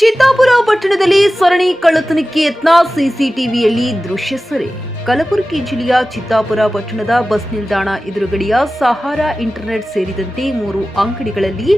ಚಿತ್ತಾಪುರ ಪಟ್ಟಣದಲ್ಲಿ ಸರಣಿ ಕಳ್ಳತನಕ್ಕೆ ಯತ್ನ ಸಿಸಿಟಿವಿಯಲ್ಲಿ ದೃಶ್ಯ ಸೆರೆ. ಕಲಬುರಗಿ ಜಿಲ್ಲೆಯ ಚಿತ್ತಾಪುರ ಪಟ್ಟಣದ ಬಸ್ ನಿಲ್ದಾಣ ಎದುರುಗಡೆಯ ಸಹಾರಾ ಇಂಟರ್ನೆಟ್ ಸೇರಿದಂತೆ ಮೂರು ಅಂಗಡಿಗಳಲ್ಲಿ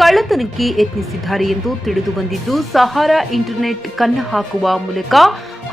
ಕಳ್ಳತನಕ್ಕೆ ಯತ್ನಿಸಿದ್ದಾರೆ ಎಂದು ತಿಳಿದು ಬಂದಿದ್ದು, ಸಹಾರಾ ಇಂಟರ್ನೆಟ್ ಕನ್ನ ಹಾಕುವ ಮೂಲಕ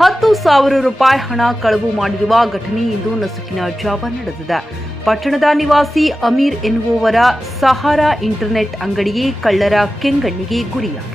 ಹತ್ತು ಸಾವಿರ ರೂಪಾಯಿ ಹಣ ಕಳವು ಮಾಡಿರುವ ಘಟನೆ ಇಂದು ನಸುಕಿನ ಜಾವ ನಡೆದಿದೆ. ಪಟ್ಟಣದ ನಿವಾಸಿ ಅಮೀರ್ ಎನ್ನುವವರ ಸಹಾರಾ ಇಂಟರ್ನೆಟ್ ಅಂಗಡಿಯೇ ಕಳ್ಳರ ಕೆಂಗಣ್ಣಿಗೆ ಗುರಿಯಾಗಿದೆ.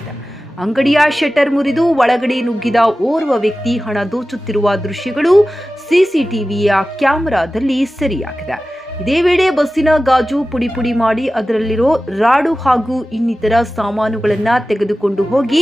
ಅಂಗಡಿಯ ಶಟರ್ ಮುರಿದು ಒಳಗಡೆ ನುಗ್ಗಿದ ಓರ್ವ ವ್ಯಕ್ತಿ ಹಣ ದೋಚುತ್ತಿರುವ ದೃಶ್ಯಗಳು ಸಿಸಿಟಿವಿಯ ಕ್ಯಾಮೆರಾದಲ್ಲಿ ಸೆರೆಯಾಗಿದೆ. ಇದೇ ವೇಳೆ ಬಸ್ಸಿನ ಗಾಜು ಪುಡಿ ಪುಡಿ ಮಾಡಿ ಅದರಲ್ಲಿರೋ ರಾಡು ಹಾಗೂ ಇನ್ನಿತರ ಸಾಮಾನುಗಳನ್ನು ತೆಗೆದುಕೊಂಡು ಹೋಗಿ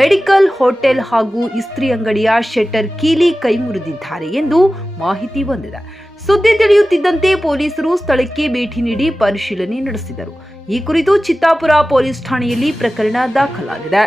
ಮೆಡಿಕಲ್ ಹೋಟೆಲ್ ಹಾಗೂ ಇಸ್ತ್ರಿ ಅಂಗಡಿಯ ಶೆಟ್ಟರ್ ಕೀಲಿ ಕೈ ಮುರಿದಿದ್ದಾರೆ ಎಂದು ಮಾಹಿತಿ ಬಂದಿದೆ. ಸುದ್ದಿ ತಿಳಿಯುತ್ತಿದ್ದಂತೆ ಪೊಲೀಸರು ಸ್ಥಳಕ್ಕೆ ಭೇಟಿ ನೀಡಿ ಪರಿಶೀಲನೆ ನಡೆಸಿದರು. ಈ ಕುರಿತು ಚಿತ್ತಾಪುರ ಪೊಲೀಸ್ ಠಾಣೆಯಲ್ಲಿ ಪ್ರಕರಣ ದಾಖಲಾಗಿದೆ.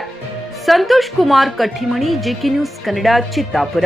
Santosh Kumar Kattimani JK news Kannada, Chittapur.